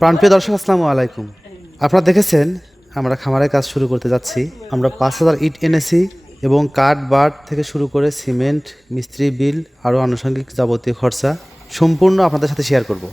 প্রাণপ্রিয় দর্শক, আসসালামু আলাইকুম। আপনারা দেখেছেন, আমরা খামারের কাজ শুরু করতে যাচ্ছি। আমরা পাঁচ হাজার ইট এনেছি এবং কাঠ, বাট থেকে শুরু করে সিমেন্ট, মিস্ত্রি, বিল, আরও আনুষঙ্গিক যাবতীয় খরচা সম্পূর্ণ আপনাদের সাথে শেয়ার করব।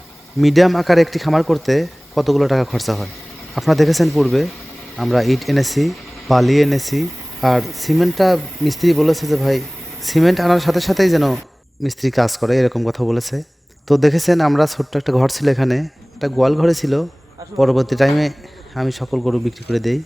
মিডিয়াম আকারে একটি খামার করতে কতগুলো টাকা খরচা হয়? আপনারা দেখেছেন পূর্বে, আমরা ইট এনেছি, বালি এনেছি আর সিমেন্টটা মিস্ত্রি বলেছে যে, ভাই, সিমেন্ট আনার সাথে সাথেই যেন মিস্ত্রি কাজ করে, এরকম কথা বলেছে। তো দেখেছেন, আমরা ছোট্ট একটা ঘর ছিল এখানে, একটা গোয়াল ঘরে ছিল। পরবর্তী টাইমে আমি সকল গরু বিক্রি করে দেই।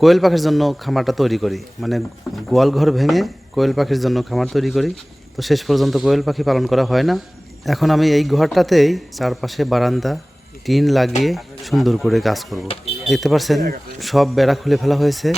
কোয়েল পাখির জন্য খামারটা তৈরি করি। মানে গোয়াল ঘর ভেঙে কোয়েল পাখির জন্য খামার তৈরি করি। তো শেষ পর্যন্ত কোয়েল পাখি পালন করা হয় না। এখন আমি এই ঘরটাতেই চারপাশে বারান্দা, টিন লাগিয়ে সুন্দর করে কাজ করব। দেখতে পাচ্ছেন, সব বেড়া খুলে ফেলা হয়েছে।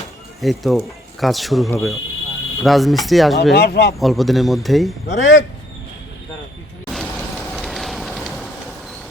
এই তো কাজ শুরু হবে। রাজমিস্ত্রি আসবে অল্প দিনের মধ্যেই।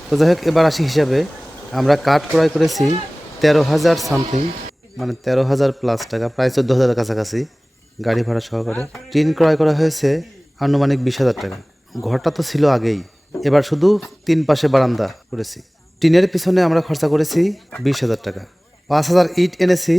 তো যাই হোক, এবার আসি হিসাবে। আমরা কাঠ ক্রয় করেছি তেরো হাজার সামথিং মানে তেরো হাজার প্লাস টাকা, প্রায় চোদ্দ হাজার কাছাকাছি গাড়ি ভাড়া সহকারে। টিন ক্রয় করা হয়েছে আনুমানিক বিশ হাজার টাকা। ঘরটা তো ছিল আগেই। এবার শুধু তিন পাশে বারান্দা করেছি। টিনের পিছনে আমরা খরচা করেছি বিশ হাজার টাকা। পাঁচ হাজার ইট এনেছি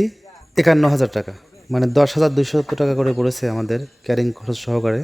একান্ন হাজার টাকা। মানে দশ হাজার দুইশত টাকা করে পড়েছে আমাদের ক্যারিং খরচ সহকারে।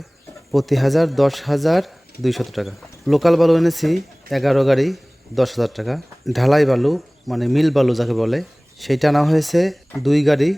প্রতি হাজার দশ হাজার দুইশত টাকা। লোকাল বালু এনেছি, এগারো গাড়ি, দশ হাজার টাকা। ঢালাই বালু মানে মিল বালু যাকে বলে, সেইটা আনা হয়েছে দুই গাড়ি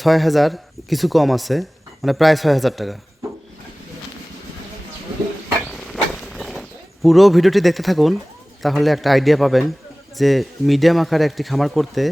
ছয় হাজার, কিছু কম আছে মানে প্রায় ছয় হাজার টাকা। পুরো ভিডিওটি দেখতে থাকুন, তাহলে একটা আইডিয়া পাবেন যে মিডিয়াম আকারে একটি খামার করতে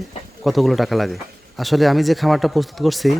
কতগুলো টাকা লাগে। আসলে আমি যে খামারটা প্রস্তুত করছি,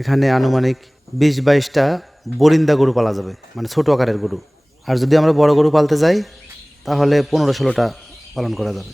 এখানে আনুমানিক বিশ বাইশটা বরিন্দা গরু পালা যাবে মানে ছোট আকারের গরু। আর যদি আমরা বড় গরু পালতে যাই, তাহলে পনেরো ষোলোটা পালন করা যাবে।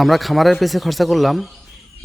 আমরা খামারের পেছে খরচা করলাম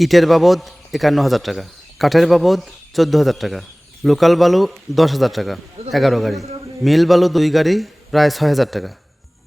ইটের বাবদ একান্ন হাজার টাকা, কাঠের বাবদ চোদ্দ হাজার টাকা, লোকাল বালু দশ হাজার টাকা, এগারো গাড়ি, মিল বালু দুই গাড়ি প্রায় ছয় হাজার টাকা।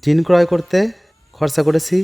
টিন ক্রয় করতে খরচা করেছি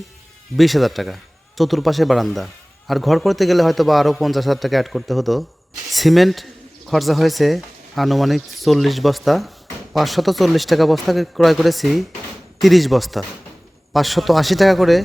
বিশ হাজার টাকা। চতুর্পাশে বারান্দা আর ঘর করতে গেলে হয়তো বা আরও পঞ্চাশ হাজার টাকা অ্যাড করতে হতো। সিমেন্ট খরচা হয়েছে আনুমানিক চল্লিশ বস্তা। পাঁচশত চল্লিশ টাকা বস্তা ক্রয় করেছি তিরিশ বস্তা। পাঁচশত আশি টাকা করে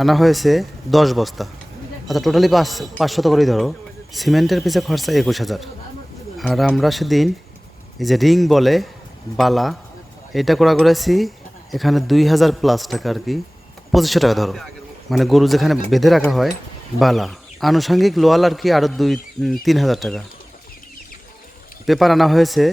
আনা হয়েছে দশ বস্তা। আচ্ছা টোটালি পাঁচ, পাঁচশত করেই ধরো। সিমেন্টের পিছে খরচা একুশ হাজার। আর আমরা সেদিন এই যে রিং বলে, বালা, এটা করা করেছি এখানে দুই হাজার প্লাস টাকা আর কি। পঁচিশশো টাকা ধরো। মানে গরু যেখানে বেঁধে রাখা হয় বালা। আনুষঙ্গিক লোয়াল আর কি আরও দুই তিন হাজার টাকা। পেপার আনা হয়েছে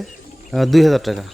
দুই হাজার টাকা।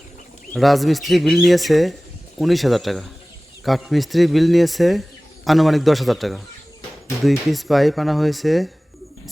রাজমিস্ত্রি বিল নিয়েছে উনিশ হাজার টাকা। কাঠমিস্ত্রি বিল নিয়েছে আনুমানিক দশ হাজার টাকা। দুই পিস পাইপ আনা হয়েছে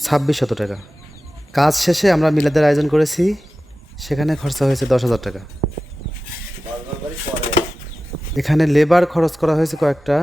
ছাব্বিশ শত টাকা। কাজ শেষে আমরা মিলাদের আয়োজন করেছি, সেখানে খরচা হয়েছে দশ হাজার টাকা। এখানে লেবার খরচ করা হয়েছে কয়েকটা,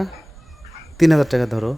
তিন হাজার টাকা ধরো।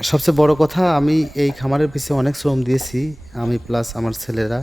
আর সবচেয়ে বড় কথা, আমি এই খামারের পিছিয়ে অনেক শ্রম দিয়েছি, আমি প্লাস আমার ছেলেরা।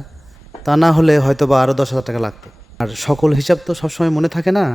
তা না হলে হয়তো বা আরও দশ হাজার টাকা লাগতো। আর সকল হিসাব তো সবসময় মনে থাকে না,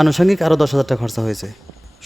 আনুষঙ্গিক আরও দশ হাজার টাকা খরচা হয়েছে।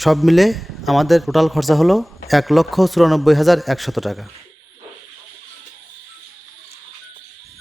সব মিলে আমাদের টোটাল খরচা হলো এক লক্ষ চুরানব্বই হাজার একশত টাকা।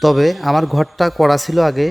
তবে আমার ঘরটা করা ছিল আগে,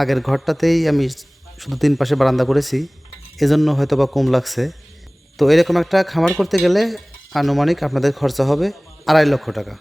আগের ঘরটাতেই আমি শুধু তিন পাশে বারান্দা করেছি, এজন্য হয়তো বা কম লাগছে। তো এরকম একটা খামার করতে গেলে আনুমানিক আপনাদের খরচা হবে আড়াই লক্ষ টাকা।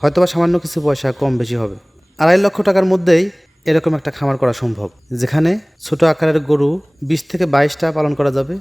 হয়তো বা সামান্য কিছু পয়সা কম বেশি হবে। আড়াই লক্ষ টাকার মধ্যেই এরকম একটা খামার করা সম্ভব, যেখানে ছোট আকারের গরু বিশ থেকে বাইশটা পালন করা যাবে,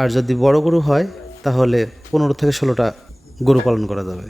আর যদি বড় গরু হয়, তাহলে পনেরো থেকে ষোলোটা গরু পালন করা যাবে।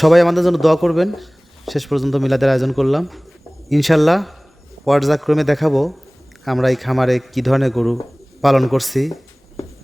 সবাই আমাদের জন্য দোয়া করবেন। শেষ পর্যন্ত মিলাদের আয়োজন করলাম। ইনশাল্লাহ পর্যায়ক্রমে দেখাবো আমরা এই খামারে কী ধরনের গরু পালন করছি।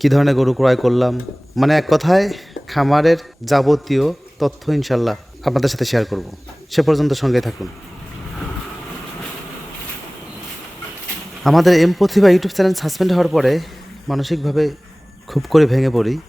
কী ধরনের গরু ক্রয় করলাম? মানে এক কথায়, খামারের যাবতীয় তথ্য ইনশাল্লাহ আপনাদের সাথে শেয়ার করব। সে পর্যন্ত সঙ্গে থাকুন। আমাদের M Pratibha YouTube channel suspend হওয়ার পরে মানসিকভাবে খুব করে ভেঙে পড়ি।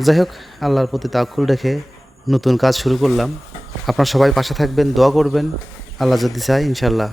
যাই হোক, আল্লাহর প্রতি তাকুল রেখে নতুন কাজ শুরু করলাম। আপনারা সবাই পাশে থাকবেন, দোয়া করবেন। আল্লাহ যদি চায় ইনশাল্লাহ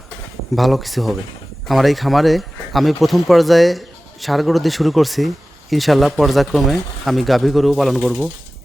ভালো কিছু হবে। আমার এই খামারে আমি প্রথম পর্যায়ে সার গরু দিয়ে শুরু করছি। ইনশাল্লাহ পর্যায়ক্রমে আমি গাভী গরু পালন করব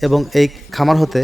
এবং এই খামার হতে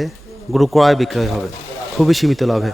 গরু ক্রয় বিক্রয় হবে। খুবই সীমিত লাভে।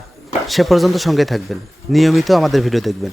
সে পর্যন্ত সঙ্গে থাকবেন। নিয়মিত আমাদের ভিডিও দেখবেন।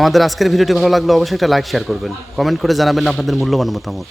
আমাদের আজকের ভিডিওটি ভালো লাগলে অবশ্যই একটা লাইক শেয়ার করবেন। কমেন্ট করে জানাবেন আপনাদের মূল্যবান মতামত।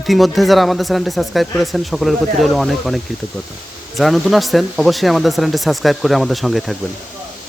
ইতিমধ্যে যারা আমাদের চ্যানেলটি সাবস্ক্রাইব করেছেন, সকলের প্রতি রইল অনেক অনেক কৃতজ্ঞতা। যারা নতুন আসছেন, অবশ্যই আমাদের চ্যানেলটি সাবস্ক্রাইব করে আমাদের সঙ্গে থাকবেন।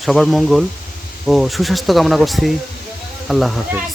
সবার মঙ্গল ও সুস্বাস্থ্য কামনা করছি। আল্লাহ হাফেজ।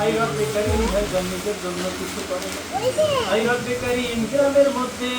আই রব্বে করিম ভাই জন্মিতের জন্য কিছু করে আই রব্বে করিম গ্রামের মধ্যে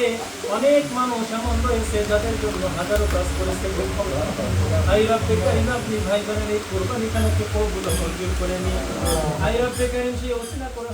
অনেক মানুষ এমন রয়েছে যাদের জন্য হাজারো কাজ করেছে। আই রব্বে করিম আপনি ভাই বোনের এই কোরবানি খানাকে কবুল মঞ্জুর করে নিন আই রব্বে করিম সেই ওসিলা করে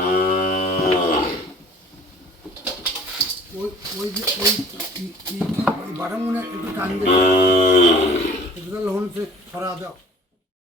ওই ওই যে ওই ওই বাটামনে একটু টান দিয়ে একটু লোন সরা দাও।